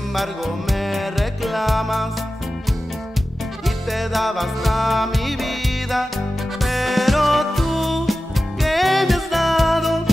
embargo me reclamas y te daba hasta mi vida. Pero tú, ¿qué me has dado?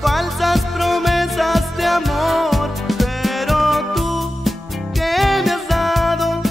Falsas promesas de amor. Pero tú, ¿qué me has dado?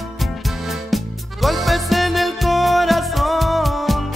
Golpes en el corazón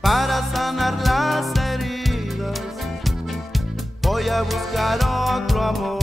para sanar las heridas. Voy a buscar otro amor.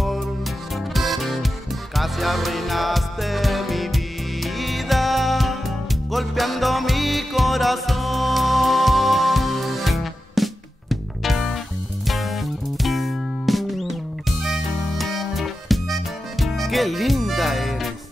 Casi arruinaste mi vida, golpeando mi corazón. Qué linda eres,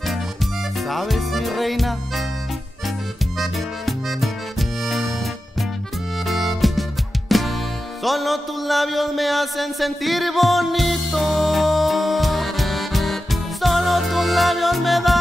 ¿sabes, mi reina? Solo tus labios me hacen sentir bonito. Labios me dan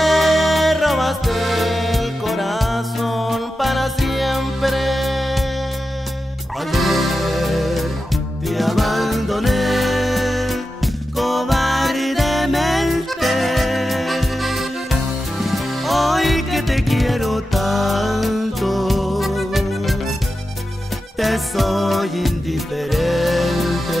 indiferente.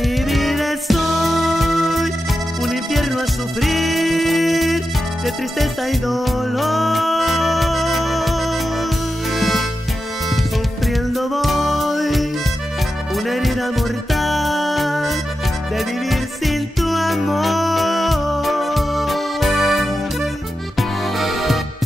Mi vida es hoy un infierno a sufrir de tristeza y dolor. Sufriendo voy una herida mortal de vivir sin tu amor.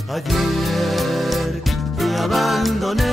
Ayer te abandoné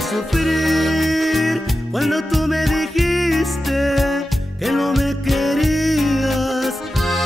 sufrir cuando tú me dijiste que no me querías,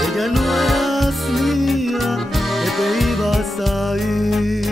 que ya no eras mía, que te ibas a ir.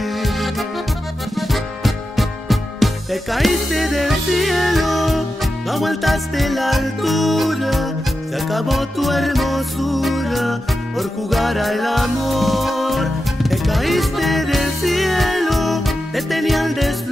Te caíste del cielo, no aguantaste la altura, se acabó tu hermosura por jugar al amor. Te caíste del cielo, te tenían deslumbrada, me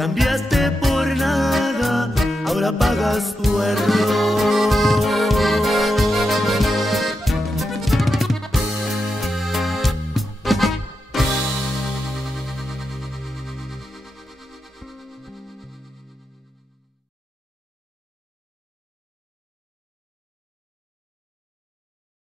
cambiaste por nada, ahora pagas tu error.